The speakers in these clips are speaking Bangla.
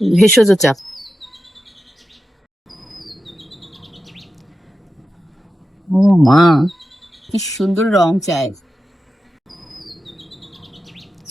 ভেষজ চা ও মা। কি সুন্দর রং চায়ের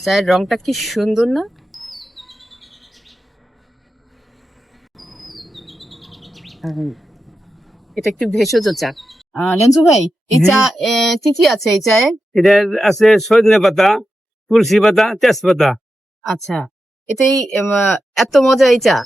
চায়ের রংটা কি সুন্দর না? এটা একটু ভেষজ চা আহ, লেন্সু ভাই এই চা এ, কি কি আছে এই চায়ে? এটা আছে সজনে পাতা তুলসী পাতা তেজপাতা। আচ্ছা। এতেই এম, এত মজা এই চা।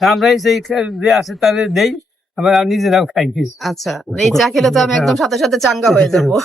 তা আমরা এই সেই যে আছে তাদের দেই আবার আমি নিজেরাও খাই আচ্ছা এই চা খেলে তো আমি একদম সাথে সাথে চাঙ্গা হয়ে যাব।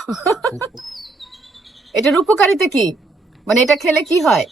এটার উপকারিতা কি? মানে এটা খেলে কি হয়?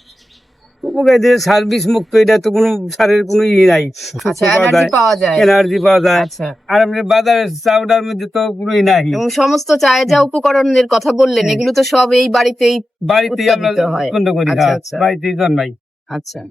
উপকারী দিয়ে সার্ভিস মুক্ত এটা তো কোনো সারের কোনো নাই। আচ্ছা এনার্জি পাওয়া যায়। এনার্জি পাওয়া যায়। আচ্ছা। আর আপনি বাজারের চাউডার মধ্যে তো কোনোই নাই। এবং সমস্ত চায়ে যা উপকরণের কথা বললেন। এগুলো তো সব এই বাড়িতেই বাড়িতেই আমরা উৎপন্ন করি আচ্ছা, হ্যাঁ, আচ্ছা। বাড়িতেই জন্মাই। আচ্ছা।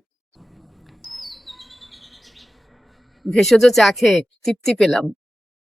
ভেষজ চা খেয়ে তৃপ্তি পেলাম।